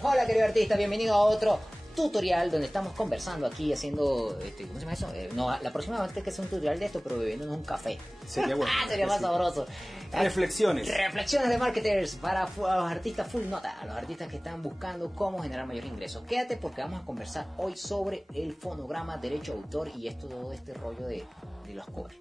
Hola querido artista, bienvenido a otro tutorial donde estamos conversando aquí haciendo, este, ¿cómo se llama eso? Eh, no, la próxima vez que sea un tutorial de esto, pero bebiéndonos un café. Sería bueno. Ah, sería más Sí. sabroso. Reflexiones. Reflexiones de marketers para a los artistas full nota, a los artistas que están buscando cómo generar mayor ingreso. Quédate porque vamos a conversar hoy sobre el fonograma, derecho de autor y esto todo este rollo de, de los covers.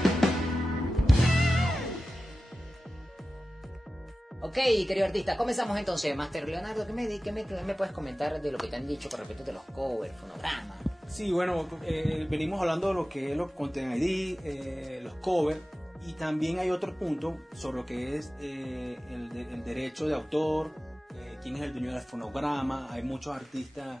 Ok, querido artista, comenzamos entonces. Master Leonardo, ¿qué me, qué me, me puedes comentar de lo que te han dicho con respecto de los covers, fonogramas? Sí, bueno, eh, venimos hablando de lo que es los Content ID, eh, los covers, y también hay otro punto sobre lo que es eh, el, el derecho de autor, eh, quién es el dueño del fonograma. Hay muchos artistas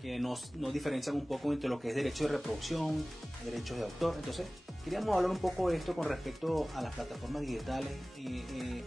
que nos, nos diferencian un poco entre lo que es derecho de reproducción, derechos de autor. Entonces, queríamos hablar un poco de esto con respecto a las plataformas digitales. eh, eh,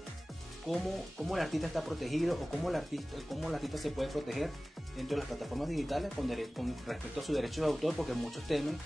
cómo, cómo el artista está protegido o cómo el artista, cómo el artista se puede proteger dentro de las plataformas digitales con, con respecto a su derecho de autor, porque muchos temen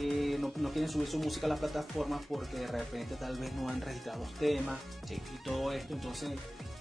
que no, no quieren subir su música a las plataformas porque de repente tal vez no han registrado los temas y todo esto. Entonces,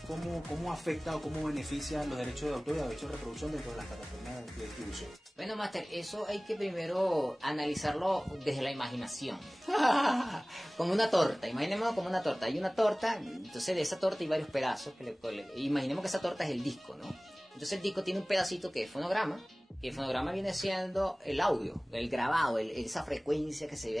¿cómo, ¿cómo afecta o cómo beneficia los derechos de autor y los derechos de reproducción dentro de las plataformas de distribución? Bueno, Master, eso hay que primero analizarlo desde la imaginación. como una torta, imaginemos como una torta. Hay una torta, entonces de esa torta hay varios pedazos. Que le- le- imaginemos que esa torta es el disco, ¿no? Entonces el disco tiene un pedacito que es fonograma, y el fonograma viene siendo el audio, el grabado, el- esa frecuencia que se ve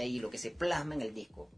ahí, lo que se plasma en el disco.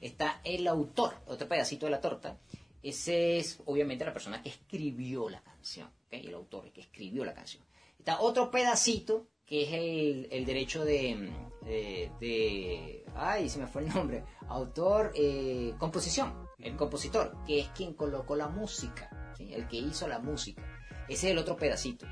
Está el autor, otro pedacito de la torta. Ese es obviamente la persona que escribió la canción. El autor, el que escribió la canción. Está otro pedacito que es el, el derecho de, de, de- Ay, se me fue el nombre. Autor, eh, composición. El compositor, que es quien colocó la música. ¿sí? El que hizo la música. Ese es el otro pedacito.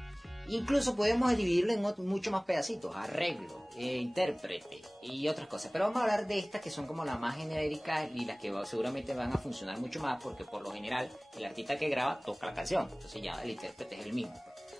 Incluso podemos dividirlo en mucho más pedacitos. Arreglo, eh, intérprete y otras cosas. Pero vamos a hablar de estas que son como las más genéricas y las que va- seguramente van a funcionar mucho más porque por lo general el artista que graba toca la canción. Entonces ya el intérprete es el mismo.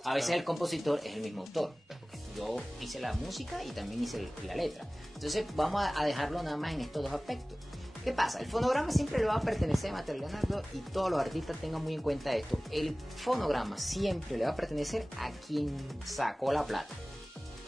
A veces el compositor es el mismo autor. Porque yo hice la música y también hice la letra. Entonces vamos a dejarlo nada más en estos dos aspectos. ¿Qué pasa? El fonograma siempre le va a pertenecer a Master Leonardo y todos los artistas tengan muy en cuenta esto. El fonograma siempre le va a pertenecer a quien sacó la plata.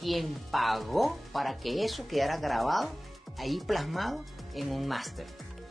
Quien pagó para que eso quedara grabado, ahí plasmado en un máster.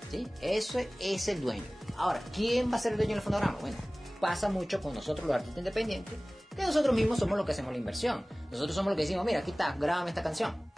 ¿sí? Eso es el dueño. Ahora, ¿quién va a ser el dueño del fonograma? Bueno, pasa mucho con nosotros los artistas independientes, que nosotros mismos somos los que hacemos la inversión. Nosotros somos los que decimos, mira, aquí está, grábame esta canción.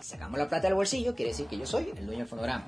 Sacamos la plata del bolsillo, quiere decir que yo soy el dueño del fonograma.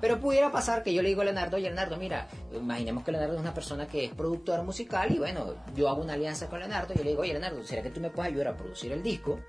Pero pudiera pasar que yo le digo a Leonardo, oye Leonardo, mira, imaginemos que Leonardo es una persona que es productora musical y bueno, yo hago una alianza con Leonardo y yo le digo, oye Leonardo, ¿será que tú me puedes ayudar a producir el disco?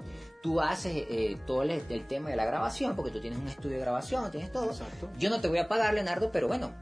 Tú haces eh, todo el, el tema de la grabación, porque tú tienes un estudio de grabación, tienes todo. Exacto. Yo no te voy a pagar, Leonardo, pero bueno,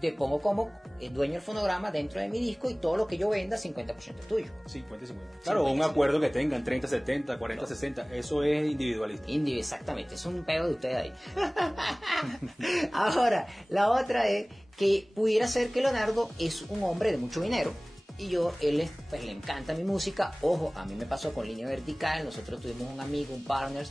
te pongo como el dueño del fonograma dentro de mi disco y todo lo que yo venda, 50% es tuyo. 50 y 50. Claro, 50 y un 50. acuerdo que tengan 30, 70, 40, 60. Eso es individualista. Indie, exactamente, es un pedo de ustedes ahí. Ahora, la otra es que pudiera ser que Leonardo es un hombre de mucho dinero y yo, él es- pues, le encanta mi música. Ojo, a mí me pasó con línea vertical, nosotros tuvimos un amigo, un partners,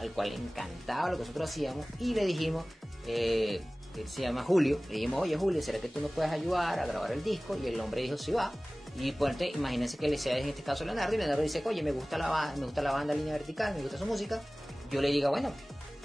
al cual le encantaba lo que nosotros hacíamos y le dijimos, eh, se llama Julio, le dijimos, oye Julio, ¿será que tú nos puedes ayudar a grabar el disco? Y el hombre dijo, sí va. Y pues imagínense que le sea en este caso Leonardo y Leonardo dice, oye, me gusta la, me gusta la banda línea vertical, me gusta su música. Yo le digo, bueno,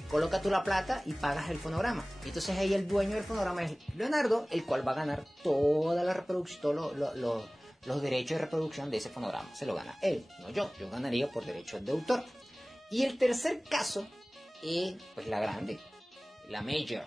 coloca tú la plata y pagas el fonograma. Entonces ahí el dueño del fonograma es Leonardo, el cual va a ganar toda la reproducción, todos lo- lo- los derechos de reproducción de ese fonograma. Se lo gana él, no yo. Yo ganaría por derechos de autor. Y el tercer caso es pues la grande, la major.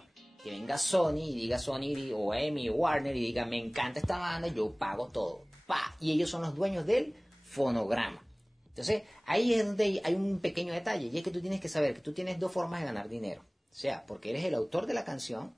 Que venga Sony y diga Sony o Emmy o Warner y diga me encanta esta banda, yo pago todo. Pa. Y ellos son los dueños del fonograma. Entonces, ahí es donde hay un pequeño detalle, y es que tú tienes que saber que tú tienes dos formas de ganar dinero. O sea, porque eres el autor de la canción,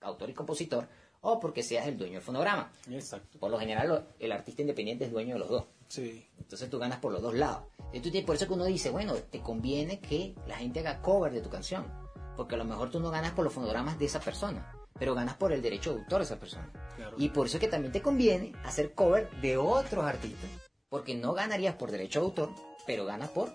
autor y compositor, o porque seas el dueño del fonograma. Exacto. Por lo general, el artista independiente es dueño de los dos. Sí. Entonces tú ganas por los dos lados. Entonces, por eso que uno dice, bueno, te conviene que la gente haga cover de tu canción. Porque a lo mejor tú no ganas por los fonogramas de esa persona, pero ganas por el derecho de autor de esa persona. Claro. Y por eso es que también te conviene hacer cover de otros artistas. Porque no ganarías por derecho de autor, pero ganas por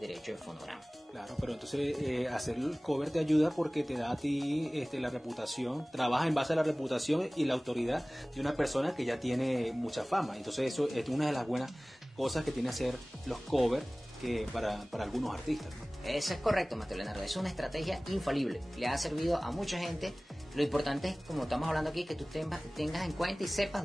derecho de fonograma. Claro, pero entonces eh, hacer el cover te ayuda porque te da a ti este, la reputación, trabaja en base a la reputación y la autoridad de una persona que ya tiene mucha fama. Entonces eso es una de las buenas cosas que tiene hacer los covers que para, para algunos artistas. ¿no? Eso es correcto, Mateo Leonardo. Es una estrategia infalible. Le ha servido a mucha gente. Lo importante es, como estamos hablando aquí, que tú tengas, tengas en cuenta y sepas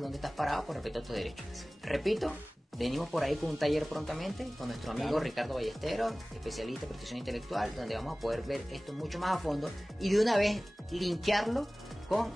dónde estás parado con respecto a tus derechos. Repito, venimos por ahí con un taller prontamente con nuestro amigo Claro. Ricardo Ballesteros, especialista en protección intelectual, donde vamos a poder ver esto mucho más a fondo y de una vez linkearlo con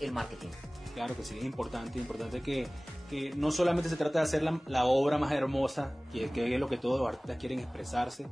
el marketing. Claro que sí, es importante, importante que, que no solamente se trata de hacer la, la obra más hermosa, que, que es lo que todos los artistas quieren expresarse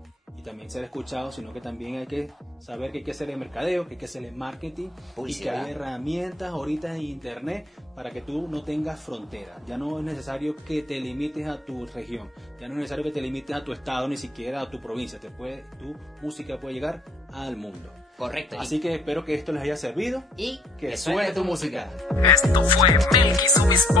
y también ser escuchados, sino que también hay que saber que hay que hacer el mercadeo, que hay que hacer el marketing y que hay herramientas ahorita en internet para que tú no tengas fronteras. Ya no es necesario que te limites a tu región, ya no es necesario que te limites a tu estado, ni siquiera a tu provincia. Te puede, tu música puede llegar al mundo. Correcto. Así que espero que esto les haya servido. y Que suene tu música. Esto fue Melky Sobispo,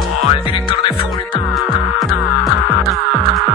el director de Full.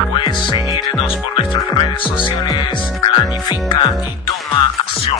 Puedes seguirnos por nuestras redes sociales. Planifica y toma acción.